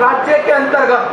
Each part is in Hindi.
राज्य के अंतर्गत।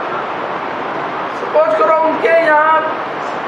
सपोज़ करो उनके यहाँ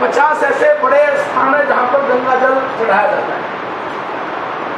पचास ऐसे बड़े स्थान है जहाँ पर गंगा जल चढ़ाया जाता है।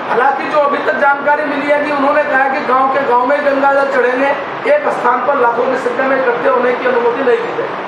हालाँकि जो अभी तक जानकारी मिली है कि उन्होंने कहा कि गाँव के गाँव में गंगा जल चढ़ेंगे, एक स्थान पर लाखों की संख्या में इकट्ठे होने की अनुमति नहीं दी जाएगी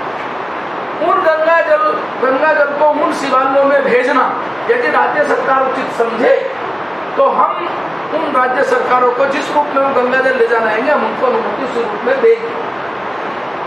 उन गंगा जल गंगा जल को उन शिवालयों में भेजना, यदि राज्य सरकार उचित समझे राज्य सरकारों को जिस रूप में वो गंगा जल ले जाना आएँगे, हम उनको अनुमति उस रूप में देंगे।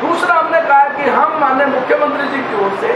दूसरा हमने कहा कि हम माननीय मुख्यमंत्री जी की ओर से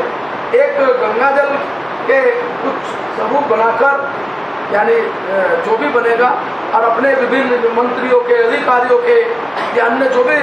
एक गंगा जल के कुछ स्वरूप बनाकर, यानी जो भी बनेगा, और अपने विभिन्न मंत्रियों के, अधिकारियों के, या अन्य जो भी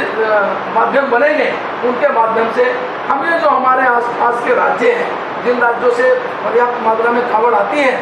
माध्यम बनेंगे, उनके माध्यम से हम ये जो हमारे आसपास के राज्य हैं, जिन राज्यों से पर्याप्त मात्रा में कावड़ आती है,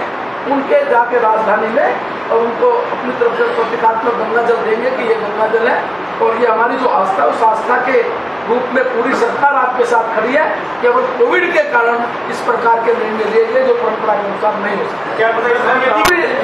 उनके जाके राजधानी में और उनको अपनी तरफ़ से प्रतीकात्मक गंगा जल देंगे कि ये गंगा जल है। और ये हमारी जो आस्था उस आस्था के रूप में पूरी सरकार आपके साथ खड़ी है केवल कोविड के कारण इस प्रकार के निर्णय लिए गए जो परंपरा के अनुसार नहीं हो सकते।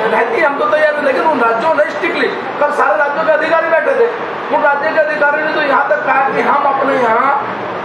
रहती हम तो तैयार लेकिन उन राज्यों ने स्ट्रिक्टली कल सारे राज्यों के अधिकारी बैठे थे। उन राज्य के अधिकारी ने तो यहाँ तक कहा कि हम अपने यहाँ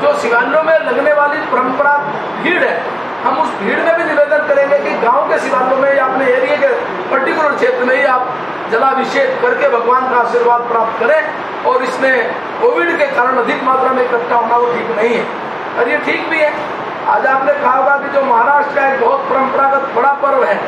जो शिवालयों में लगने वाली परंपरा भीड़ है हम उस भीड़ में भी निवेदन करेंगे कि गाँव के शिवालयों में या अपने एरिया के पर्टिकुलर क्षेत्र में ही आप जलाभिषेक करके भगवान का आशीर्वाद प्राप्त करें और इसमें कोविड के कारण अधिक मात्रा में इकट्ठा होना वो ठीक नहीं है। और ये ठीक भी है। आज आपने कहा होगा कि जो महाराष्ट्र का एक बहुत परंपरागत बड़ा पर्व है,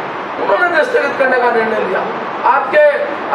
उन्होंने भी स्थगित करने का निर्णय लिया। आपके,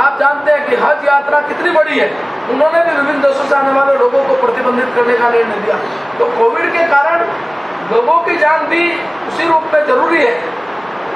आप जानते हैं कि हज यात्रा कितनी बड़ी है। उन्होंने भी विभिन्न देशों से आने वाले लोगों को प्रतिबंधित करने का निर्णय लिया। तो कोविड के कारण लोगों की जान भी उसी रूप में ज़रूरी है।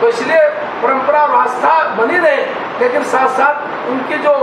तो इसलिए परंपरा और आस्था बनी रहे लेकिन साथ साथ उनकी जो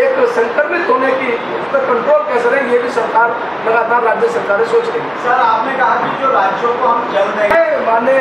एक संक्रमित होने की उस पर कंट्रोल कैसे रहे ये भी सरकार लगातार राज्य सरकारें सोच रही है। सर आपने कहा कि जो राज्यों को हम जल देंगे। माने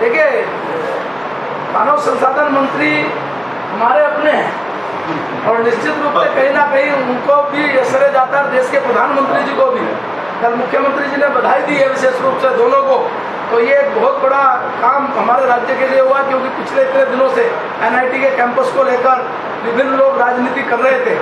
देखिए मानव संसाधन मंत्री हमारे अपने हैं और निश्चित रूप से कहीं ना कहीं उनको भी असर जाता है देश के प्रधानमंत्री जी को भी। कल मुख्यमंत्री जी ने बधाई दी है विशेष रूप से दोनों को। तो ये एक बहुत बड़ा काम हमारे राज्य के लिए हुआ क्योंकि पिछले इतने दिनों से एनआईटी के कैंपस को लेकर विभिन्न लोग राजनीति कर रहे थे।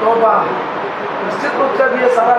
तो निश्चित रूप से ये सारा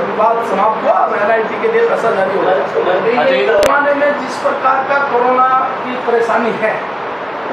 विवाद समाप्त हुआ। और एनआईटी के लिए पैसा जारी हो गया। जमाने में जिस प्रकार का कोरोना की परेशानी है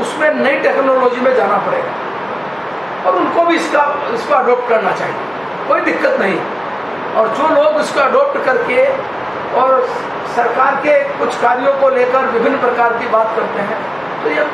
उसमें नई टेक्नोलॉजी में जाना पड़ेगा। और उनको भी इसका इसको अडोप्ट करना चाहिए। कोई दिक्कत नहीं। और जो लोग इसको अडोप्ट करके और सरकार के कुछ कार्यों को लेकर विभिन्न प्रकार की बात करते हैं तो ये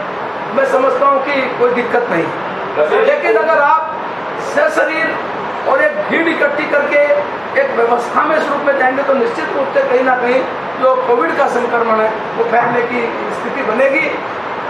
मैं समझता हूँ कि कोई दिक्कत नहीं। लेकिन अगर आप शरीर और एक भीड़ इकट्ठी करके एक व्यवस्था में इस रूप में जाएँगे तो निश्चित रूप से कहीं ना कहीं जो कोविड का संक्रमण है, वो फैलने की स्थिति बनेगी।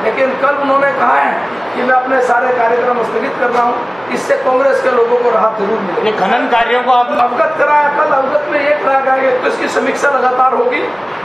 लेकिन कल उन्होंने कहा है कि मैं अपने सारे कार्यक्रम स्थगित कर रहा हूँ। इससे कांग्रेस के लोगों को राहत ज़रूर मिलेगी खनन कार्यों को आप अवगत कराया कल अवगत में ये कराया गया कि तो इसकी समीक्षा लगातार होगी।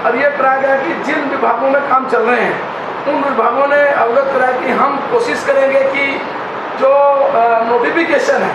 और ये कराया गया कि जिन विभागों में काम चल रहे हैं उन विभागों ने अवगत कराया कि हम कोशिश करेंगे कि जो नोटिफिकेशन है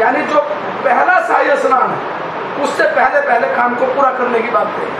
यानी जो पहला शाही स्नान है उससे पहले पहले काम को पूरा करने की बात कही।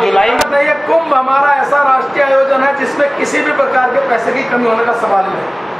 जुलाई नहीं ये कुंभ हमारा ऐसा राष्ट्रीय आयोजन है जिसमें किसी भी प्रकार के पैसे की कमी होने का सवाल ही नहीं।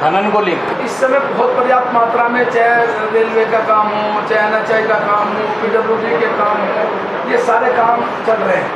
खनन को लेकर। इस समय बहुत पर्याप्त मात्रा में चाहे रेलवे का काम हो चाहे एन का काम हो पीडब्ल्यू के काम हो ये सारे काम चल रहे हैं।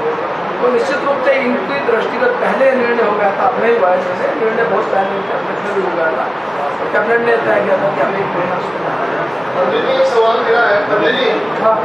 तो निश्चित रूप से इनकी दृष्टिगत पहले निर्णय हो गया था अपने ही वायस से निर्णय बहुत पहले कैबिनेट में भी हो गया था। कैबिनेट ने तय किया था कि हम एक महीना एक सवाल है। हाँ।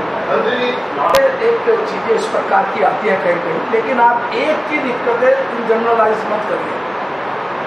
चीज़ें इस प्रकार की आती है कहीं कहीं लेकिन आप एक की दिक्कत है जनरलाइज मत करिए।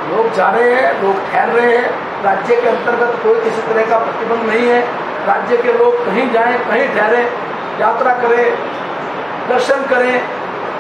लोग जा रहे हैं, लोग ठहर रहे हैं। राज्य के अंतर्गत कोई किसी तरह का प्रतिबंध नहीं है। राज्य के लोग कहीं जाएँ, कहीं ठहरे, यात्रा करें, दर्शन करें,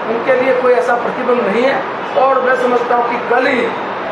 उनके लिए कोई ऐसा प्रतिबंध नहीं है। और मैं समझता हूँ कि कल ही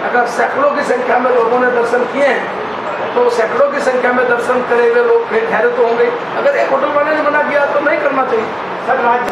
अगर सैकड़ों की संख्या में लोगों ने दर्शन किए हैं तो सैकड़ों की संख्या में दर्शन करे हुए लोग ठहरे तो होंगे। अगर एक होटल वाले ने मना किया तो नहीं करना चाहिए। सर, राज्य